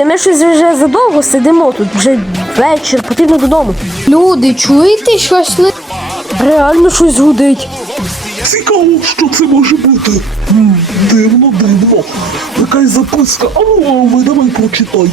Люди, ми щось вже задовго сидимо тут, вже вечір, потрібно додому. Люди, чуєте щось? Реально щось гудить. Цікаво, що це може бути. М, Дивно, дивно. Якась записка. А ну, ви давай прочитай.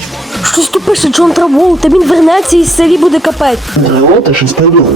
Щось тут пише Джон Траволта, він вернеться і селі буде капець. Народ, щось придумав.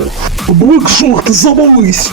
Блек шорт, замовись.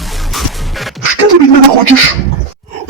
Що ти від мене хочеш?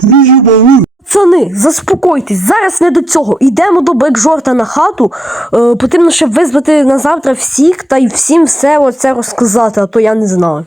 Мій мали. Пацани, заспокойтесь, зараз не до цього. Йдемо до Бекжорта на хату. Е, потрібно ще визвати на завтра всіх та й всім все оце розказати, а то я не знаю.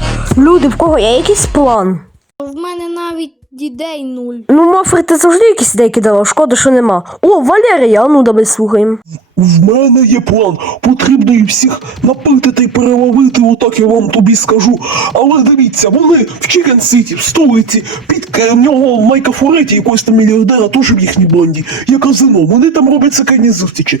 Люди, в кого є якийсь план? В мене навіть ідей нуль. Ну, Мофри, ти завжди якісь ідеї кидала, шкода, що нема. О, Валерія, а ну давай слухаємо. В мене є план. Потрібно їх всіх напити та й переловити, отак я вам тобі скажу. Але дивіться, вони в Чікен Сіті, в столиці, під нього Майка Фореті, якогось там мільярдера, теж в їхній банді. Є казино, вони там роблять секретні зустрічі.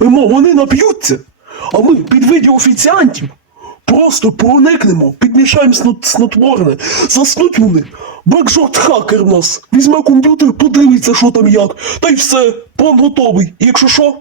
Мо, вони нап'ються, а ми під виді офіціантів просто проникнемо, підмішаємо снот- снотворне, заснуть вони. Бекжорт хакер в нас. Візьме комп'ютер, подивиться, що там як. Та й все, план готовий. Якщо що,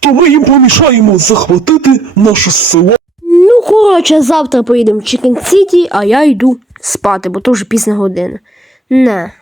то ми їм помішаємо захватити наше село. Ну, коротше, завтра поїдемо в Чікен Сіті, а я йду спати, бо то вже пізня година. Не.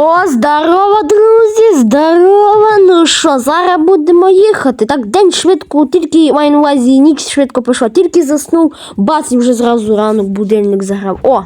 О, здорово, друзі, здорово. Ну що, зараз будемо їхати. Так, день швидко, тільки маю на увазі, ніч швидко пішла, тільки заснув, бац, і вже зразу ранок будильник заграв. О!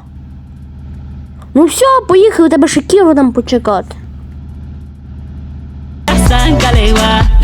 Ну все, поїхали, тебе ще Кіро там почекати.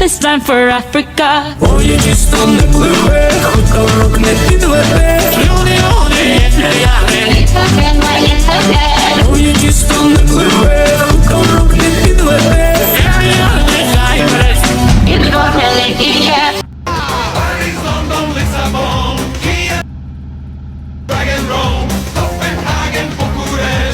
This time for Africa. Ой, чисто не пливе, хутко рук не підведе.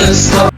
Ні,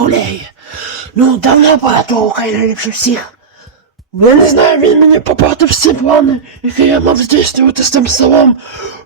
мої. Ну, давно пора того хай найліпше всіх. Я не знаю, він мені попортив всі плани, які я мав здійснювати з тим селом.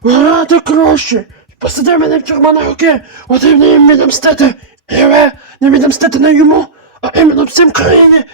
Грати краще. Посади мене в тюрму на роки, потрібно їм відомстити. І ви не відомстити не йому, а іменно всім країні.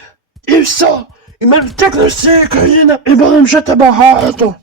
І все. І ми втекнемо з цієї країни і будемо жити багато.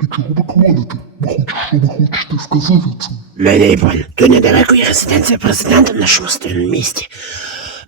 Ти чого ви клоните? Ви хочете, що ви хочете сказати? Милий пан, тут недалеко є резиденція президента в нашому старому місті.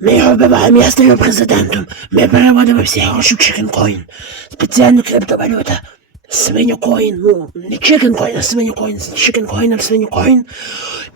Ми його вбиваємо, я стаю президентом. Ми переводимо всі гроші в чекенкоін. Спеціальна криптовалюта. Свиньокоін, ну, не чекенкоін, а свиньокоін, з чекенкоїна в свиньокоін.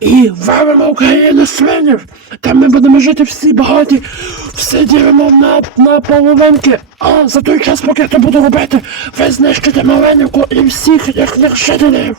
І валимо Україну свинів. Там ми будемо жити всі багаті, все ділимо на, на половинки. А за той час, поки я то буду робити, ви знищите маленьку і всіх як вершителів.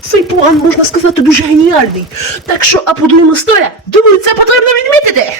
Цей план, можна сказати, дуже геніальний. Так що аплодуємо стоя. Думаю, це потрібно відмітити.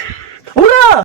Ура!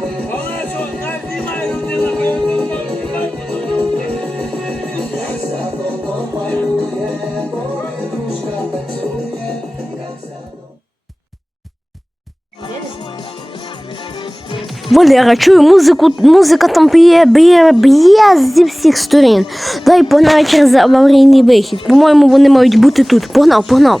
Валера, чую музику, музика там б'є, б'є, б'є зі всіх сторін. Дай погнали через аварійний вихід. По-моєму, вони мають бути тут. Погнав, погнав.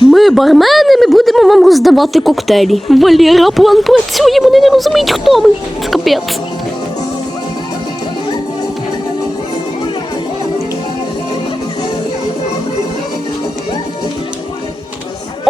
Ми, бармени, ми будемо вам роздавати коктейлі. Валера, план працює, вони не розуміють, хто ми. Це капець.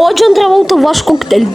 Отже, Траволта, ваш коктейль.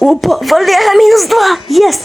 Опа, Валера, мінус два! Єс!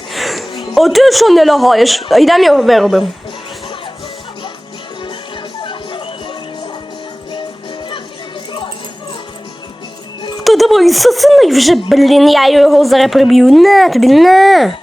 А ти що не лягаєш? Йдемо його виробимо. Давай, сосини вже, блін, я його зараз приб'ю. На тобі, на.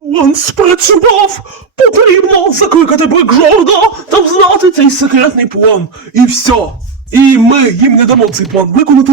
План спрацював! Потрібно закликати Блекжорда та взнати цей секретний план. І все. І ми їм не дамо цей план виконати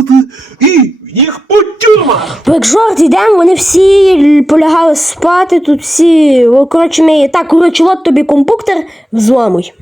і їх по тюрмах. Блекжорд, йдемо, вони всі полягали спати, тут всі. Коротше, ми. Так, коротше, от тобі компуктер, взламуй.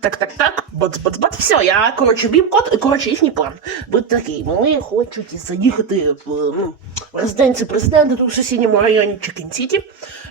Так, так, так, бац, бац, бац, все, я, коротше, вів код, коротше, їхній план. Будь такий, вони хочуть заїхати в, ну, резиденцію президента тут в сусідньому районі Чикін-Сіті.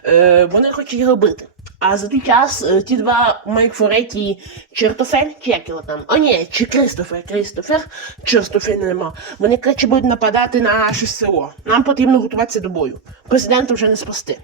Е, вони хочуть їх робити. А за той час е, ті два Майк Фореті Чертофель, чи як його там? О, ні, чи Кристофер, Кристофер, Чертофель нема. Вони, коротше, будуть нападати на наше село. Нам потрібно готуватися до бою. Президента вже не спасти.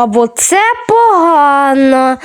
А от це погано.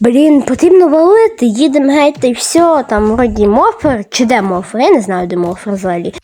Блін, потрібно валити, їдемо геть і все, там вроді мофер, чи де мофер, я не знаю, де мофер взагалі.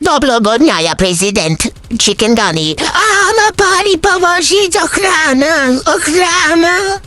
Доброго дня, я президент Чікенгані. А на парі поможіть охрана, охрана.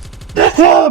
О!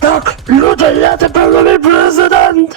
Так, люди, я тепер новий президент.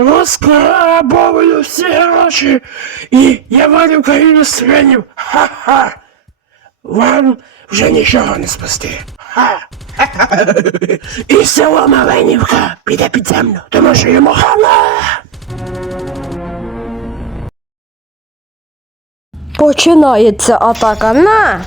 Розкрабовую всі гроші. І я валю країну свинів. Ха-ха. Вам вже нічого не спасти. Ха. І село Маленівка піде під землю, тому що йому хана. Починається атака на.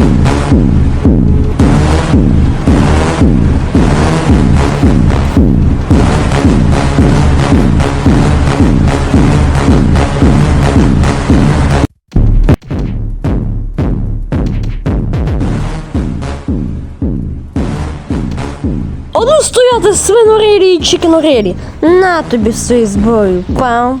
Одну стояти свинорилі і чікенорилі. На тобі свою зброю, пам.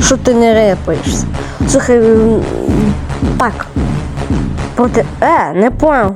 Що ти не репаєшся? Слухай, так. Проти. Е, не понял.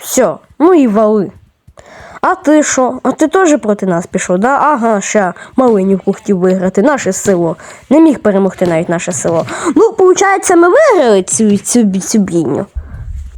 Все, ну і вали. А ти що? А ти теж проти нас пішов, да? Ага, ще Малинівку хотів виграти, наше село. Не міг перемогти навіть наше село. Ну, виходить, ми виграли цю, цю, цю бійню.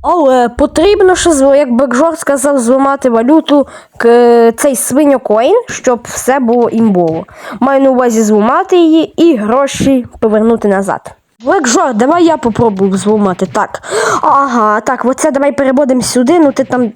Але потрібно ще, як Бекжор сказав, зламати валюту к цей свиньокоін, щоб все було імбово. Маю на увазі зламати її і гроші повернути назад. Блекжор, давай я попробую зламати. Так. Ага, так, оце давай переводимо сюди. Ну ти там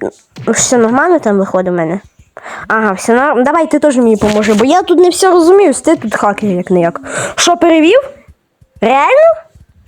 все нормально там виходить в мене. Ага, все нормально. Давай ти теж мені поможи, бо я тут не все розумію, ти тут хакер як не як. Що перевів? Реально?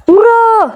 Ура!